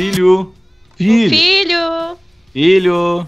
Filho. Filho. Filho! Filho.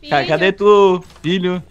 Filho! Cadê tu? Filho.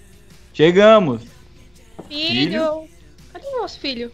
Chegamos. Filho! Cadê o nosso filho?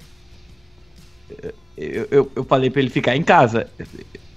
Eu, eu, eu falei pra ele ficar em casa.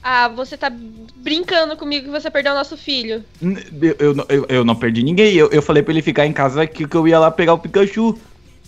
Ah, você tá brincando comigo que você perdeu o nosso filho. Eu, eu, não- eu, eu não perdi ninguém. Eu, eu falei pra ele ficar em casa que, que eu ia lá pegar o Pikachu.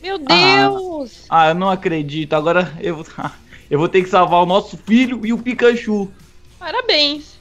Meu Deus! Ah, eu não acredito. Agora eu, eu vou ter que salvar o nosso filho e o Pikachu. Parabéns!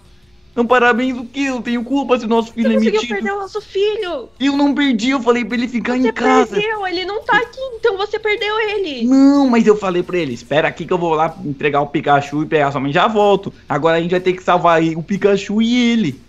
Não, parabéns o quê? Eu tenho culpa se o nosso filho Você é conseguiu metido. perder o nosso filho! Eu não perdi, eu falei pra ele ficar Você em casa. perdeu, ele não tá aqui, então você perdeu ele! Não, mas eu falei pra ele, espera aqui que eu vou lá entregar o Pikachu e pegar sua mãe, já volto. Agora a gente vai ter que salvar o Pikachu e ele.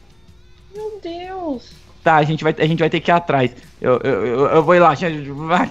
Meu Deus! Tá, a gente vai, a gente vai ter que ir atrás. Eu, eu, eu, eu vou ir lá, gente, vai.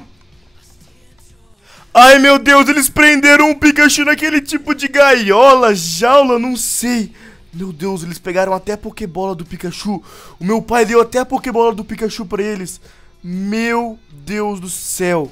Ai meu Deus, eles prenderam um Pikachu naquele tipo de gaiola, jaula, não sei. Meu Deus, eles pegaram até a Pokébola do Pikachu. O meu pai deu até a Pokébola do Pikachu pra eles. Meu Deus do céu.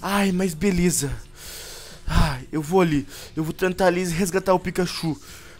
Ai, mas beleza. Ai, eu vou ali. Eu vou tentar ali resgatar o Pikachu.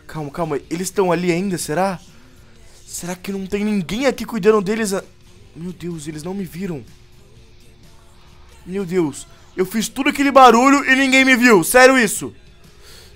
Calma, calma. Eles estão ali ainda, será? Será que não tem ninguém aqui cuidando deles? a- Meu Deus, eles não me viram. Meu Deus, eu fiz tudo aquele barulho e ninguém me viu. Sério isso?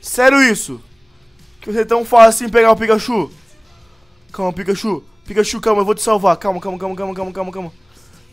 Sério isso? Que você é tão fácil assim pegar o Pikachu? Calma, Pikachu. Pikachu, calma, eu vou te salvar. Calma, calma, calma, calma, calma, calma, calma.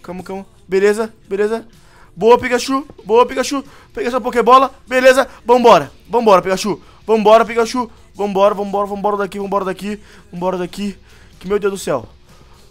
Calma, calma. Beleza, beleza. Boa, Pikachu. Boa, Pikachu. Pega essa Pokébola. Beleza. Vambora. Vambora, Pikachu. Vambora, Pikachu. Vambora, vambora, vambora daqui, vambora daqui. Vambora daqui. Que meu Deus do céu.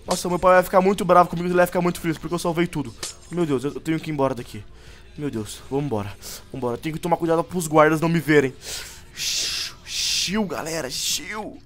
Nossa, meu pai vai ficar muito bravo comigo, ele vai ficar muito feliz, porque eu salvei tudo. Meu Deus, eu eu tenho que ir embora daqui. Meu Deus, vambora. Vambora, tenho que tomar cuidado pros guardas não me verem. Shiu, galera, shiu.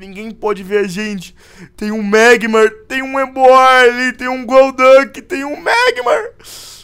Ninguém pode ver a gente. Tem um Magmar, tem um Emboar tem um Golduck, tem um Magmar.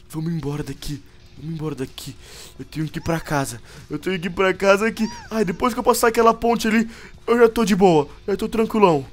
Vamos embora daqui. Vamos embora daqui. Eu tenho que ir pra casa. Eu tenho que ir pra casa aqui. Ai, depois que eu passar aquela ponte ali, eu já tô de boa. Já tô tranquilão.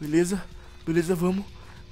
Beleza? Beleza, vamos.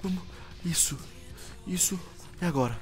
Vamos. Isso. Isso. E agora?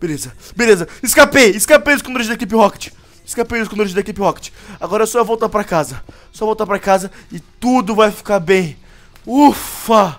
Beleza. Beleza. Escapei. Escapei dos esconderijos da equipe Rocket. Escapei dos esconderijos da equipe Rocket. Agora é só voltar pra casa. Só voltar pra casa e tudo vai ficar bem. Ufa!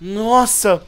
Nossa!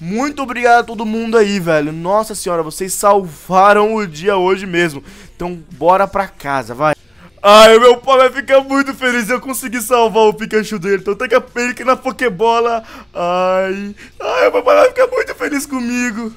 Muito obrigado a todo mundo aí, velho. Nossa senhora, vocês salvaram o dia hoje mesmo. Então, bora pra casa, vai. Ai, meu pai vai ficar muito feliz eu conseguir salvar o Pikachu dele. Então taca ele aqui na Pokébola. Ai. Ai, meu pai vai ficar muito feliz comigo.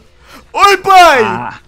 Oi, pai! Ah.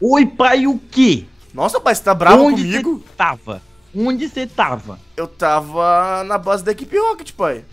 Oi, pai, o quê? Nossa, pai, você tá bravo Onde comigo? você tava? Onde você tava? Eu tava na base da equipe Rocket, pai.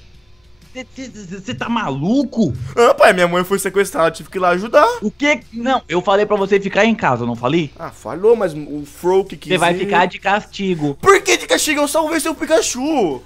Você tá maluco? Ah, pai, minha mãe foi sequestrada, tive que ir lá ajudar. O que? Não, eu falei pra você ficar em casa, não falei? Ah, falhou, mas o Fro que quis Você vai ficar de castigo. Por que de castigo eu salvei seu Pikachu?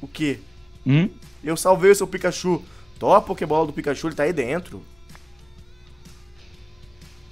O quê? Hum? Eu salvei o seu Pikachu. Tó a Pokébola do Pikachu, ele tá aí dentro.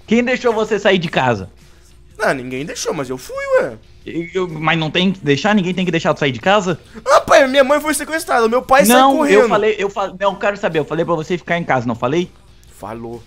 Quem deixou você sair de casa? Não, ninguém deixou, mas eu fui, ué. Eu- mas não tem que deixar? Ninguém tem que deixar de sair de casa? Ah, pai, minha mãe foi sequestrada, meu pai saiu não, correndo. eu falei, eu falei, não quero saber, eu falei pra você ficar em casa, não falei? Falou.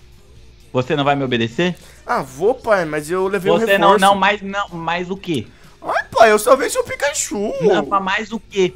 Você não vai me obedecer? Ah, vou, pai, mas eu levei um Você reforço. não, não, mais não, mais o quê? Ai, pai, eu salvei seu Pikachu. Não, mais o quê?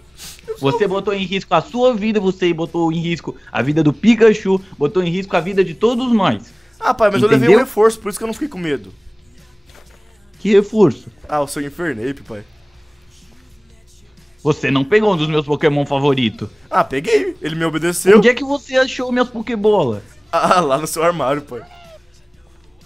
Você botou em risco a sua vida, você botou em risco a vida do Pikachu, botou em risco a vida de todos nós. Ah, pai, mas eu levei um Entendeu? reforço, por isso que eu não fiquei com medo. Que reforço. Ah, o seu Infernape, pai. Você não pegou um dos meus Pokémon favoritos. Ah, peguei. Ele me obedeceu. Onde é que você achou minhas Pokébola? Ah, lá no seu armário, pai.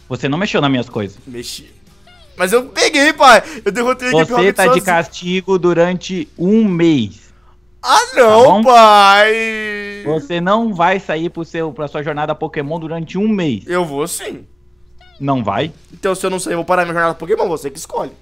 Você não mexeu nas minhas coisas. Mexi. Mas eu peguei, pai. Eu derrotei Você Rocket tá de castigo durante um mês. Ah, não, Tá pai. Você não vai sair pro seu, pra sua jornada Pokémon durante um mês. Eu vou sim. Não vai? Então, se eu não sair, eu vou parar minha jornada Pokémon. Você que escolhe.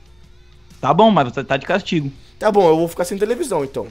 Tá bom, mas você tá de castigo. Tá bom, eu vou ficar sem televisão, então.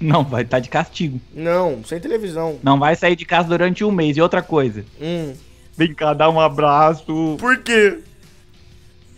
Não, vai tá de castigo. Não, sem televisão. Não vai sair de casa durante um mês. E outra coisa. Hum. Vem cá, dá um abraço. Por quê?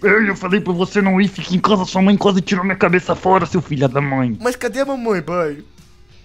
Eu, falei pra você não ir, fica em casa, sua mãe quase tirou minha cabeça fora, seu filho da mãe. Mas cadê a mamãe, pai?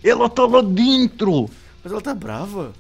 Ela tá lá dentro. Mas ela tá brava.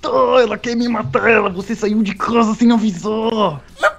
Tá, ela quer me matar, ela, você saiu de casa sem avisar. Mas,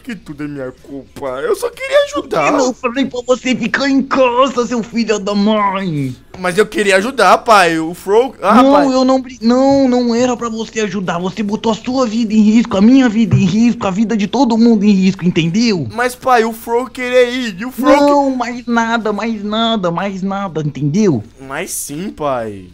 que, tudo é minha culpa? Eu só queria ajudar. Eu não falei pra você ficar em casa, seu filho da mãe. Mas eu queria ajudar, pai. O Frog. Ah, não, pai. eu não. Não, não era pra você ajudar. Você botou a sua vida em risco, a minha vida em risco, a vida de todo mundo em risco, entendeu? Mas, pai, o Frog queria ir. E o Frog. Não, mais nada, mais nada, mais nada, entendeu? Mas sim, pai.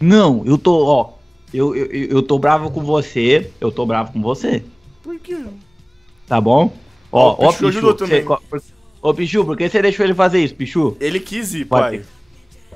Não, eu tô, ó. Eu, eu eu tô bravo com você. Eu tô bravo com você. Por quê? Tá bom? Ó, Ó, o Pichu ajudou Pichu. também. Você, ô, Pichu, por que você deixou ele fazer isso, Pichu? Ele quis ir, Vai, pai.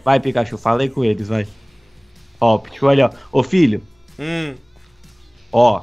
Vai, Pikachu, fala aí com eles, vai. Ó, Pichu, olha, ó. Ô, filho, Hum. ó.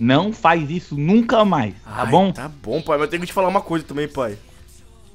Não faz isso nunca mais, tá Ai, bom? Tá bom, pai. Mas eu tenho que te falar uma coisa também, pai.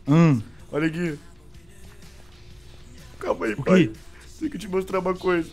Hum, Olha aqui. Calma aí, O pai. quê? Tenho que te mostrar uma coisa.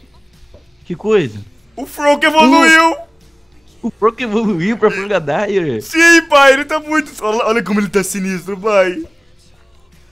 que coisa? O Frog evoluiu! O Brock evoluiu pra Frogadier. Sim, pai, ele tá muito. Olha, olha como ele tá sinistro, pai.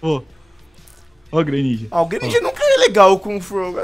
Ó. Ó, Greninja. Ah, o Greninja nunca é legal com o Frog.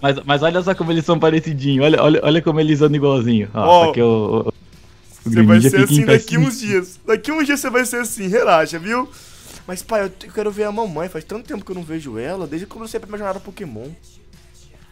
Mas, mas olha só como eles são parecidinhos. Olha, olha, olha como eles andam igualzinho. Ó, Ó, aqui o, o, o Você vai ser assim daqui uns dias. Daqui uns dias você vai ser assim, relaxa, viu? Mas, pai, eu quero ver a mamãe. Faz tanto tempo que eu não vejo ela, desde que eu comecei a minha jornada Pokémon.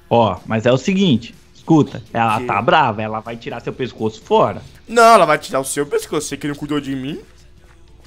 Ó, mas é o seguinte. Escuta, ela Que? tá brava, ela vai tirar seu pescoço fora. Não, ela vai tirar o seu pescoço. Você que não cuidou de mim.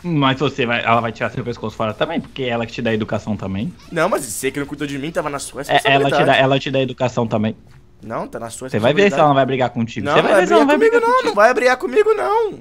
Mas você vai, ela vai tirar seu pescoço fora também, porque ela que te dá educação também. Não, mas você que não cuidou de mim tava na sua É, ela, te dá, ela te dá educação também. Não, tá na sua Você vai ver se ela não vai brigar contigo. Não, você não vai ver se ela não vai brigar comigo, não. Não vai brigar comigo, não.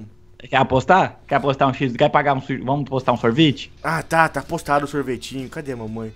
Quer apostar? Quer apostar um X? Quer pagar um Vamos postar um sorvete? Ah, tá, tá postado o sorvetinho. Cadê a mamãe?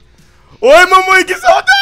Oi, mamãe, que saudade!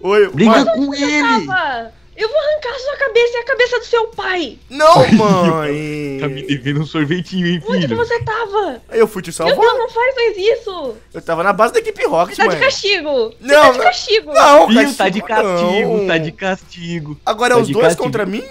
Oi. Briga Mãe- com ele! tava. Eu vou arrancar a sua cabeça e a cabeça do seu pai. Não, mãe! Tá me devendo um sorvetinho, hein, Onde que filho? você tava? Aí eu fui te Meu salvar. Deus, não faz mais isso. Eu tava na base da equipe Rocket, Tá de mãe. castigo. Você Não, tá de castigo. Não, Filho, tá de castigo, não. tá de castigo. Agora é Tá os de dois castigo. contra mim?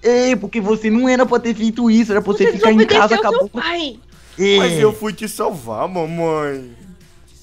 É, porque você não era pra ter feito isso, era pra você, Você ficar em casa, acabou. seu pai. É. Mas eu fui te salvar, mamãe.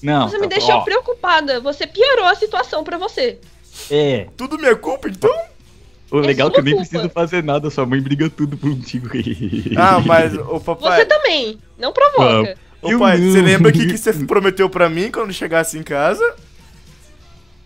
Não, Você me tá- deixou ó, preocupada. Você piorou a situação pra você. É. Tudo minha culpa, então? O legal é que eu nem culpa. preciso fazer nada, sua mãe briga tudo contigo. Ah, mas, Você papai... também. Não provoca. Ô Eu pai, não. você lembra o que, que você prometeu pra mim quando chegasse em casa?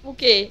O quê?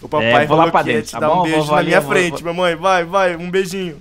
O papai É, vou lá pra que ia dentro, te tá dar bom? um beijo Vou na minha vou- frente, mamãe. Vai, vai, um beijinho.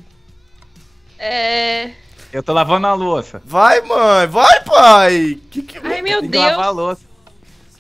É. Eu tô lavando a louça. Vai, mãe, vai, pai. Que que... Ai, meu Tem que lavar a Deus. louça.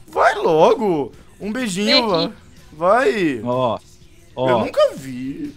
Vai logo. Um beijinho, Vem aqui. vai. Ó. Ó. Eu nunca vi.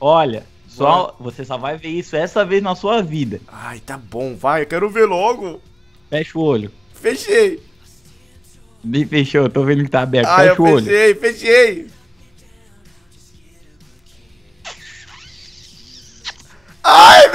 Olha, só, você só vai ver isso essa vez na sua vida. Ai, tá bom, vai, eu quero ver logo. Fecha o olho. Fechei. Nem fechou, eu tô vendo que tá aberto. Ai, Fecha eu o olho. fechei, fechei.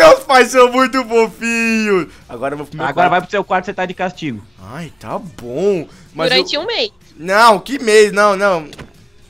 Meus pais são muito fofinhos. Agora eu vou pro meu Agora vai pro seu quarto, você tá de castigo. Ai, tá bom. Mas Durante eu... um mês. Não, que mês? Não, não.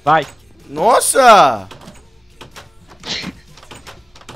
Vai. Nossa!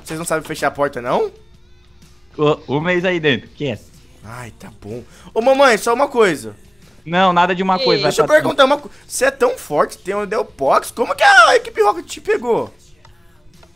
Vocês não sabem fechar a porta, não? O, um mês aí dentro, quieto. Ai, tá bom. Ô, mamãe, só uma coisa. Não, nada de uma Ei, coisa. Deixa eu pra- perguntar uma coisa. Você é tão forte, tem o Delpox, como que a equipe Rocket te pegou?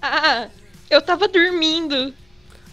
Ah, eu tava dormindo.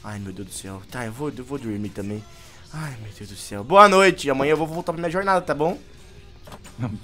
Ai, meu Deus do céu. Tá, eu vou, eu vou dormir também. Ai, meu Deus do céu. Boa noite. Amanhã eu vou voltar pra minha jornada, tá bom?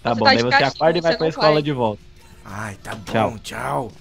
Tá Você bom, tá daí você castigo, acorda e vai pra escola vai. de volta. Ai, tá bom. Tchau. Tchau.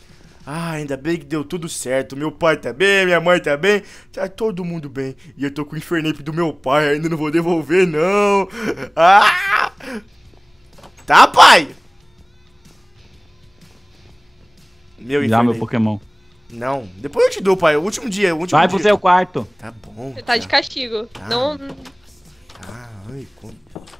Ah, ainda bem que deu tudo certo. Meu pai tá bem, minha mãe tá bem. Tá todo mundo bem. E eu tô com o Infernape do meu pai. Ainda não vou devolver, não. Ah! Tá, pai? Meu Já meu. Pokémon. Não, depois eu te dou, pai. O último dia, o último Vai dia. pro seu quarto. Tá bom. Você tá de castigo. Tá. Não. Ah, ai, com-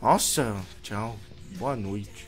Nossa, tchau. Boa noite.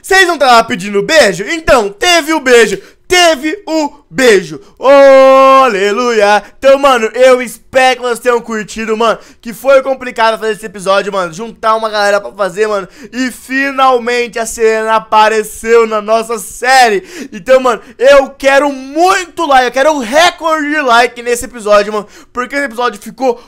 Vocês não estavam pedindo beijo? Então, teve o beijo. Teve o beijo. Oh, aleluia. Então, mano, eu espero que vocês tenham curtido, mano. Que foi complicado fazer esse episódio, mano. Juntar uma galera pra fazer, mano. E finalmente a Serena apareceu na nossa série. Então, mano, eu quero muito like. Eu quero um recorde de like nesse episódio, mano. Porque esse episódio ficou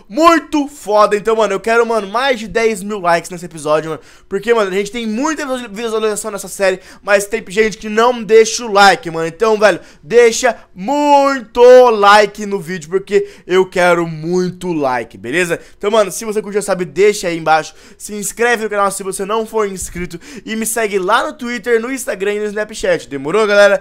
muito foda. Então, mano, eu quero, mano, mais de 10 mil likes nesse episódio, mano. Porque, mano, a gente tem muita visualização nessa série. Mas tem gente que não deixa o like, mano. Então, velho, deixa muito like no vídeo, porque eu quero muito like, beleza? Então, mano, se você curtiu, sabe, deixa aí embaixo. Se inscreve no canal se você não for inscrito. E me segue lá no Twitter, no Instagram e no Snapchat. Demorou, galera?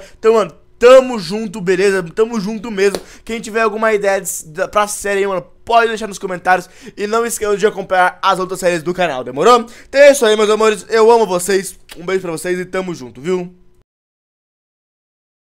Então, mano, tamo junto, beleza? Tamo junto mesmo. Quem tiver alguma ideia de, pra série aí, mano, pode deixar nos comentários. E não esqueça de acompanhar as outras séries do canal, demorou? Então é isso aí, meus amores. Eu amo vocês. Um beijo pra vocês e tamo junto, viu?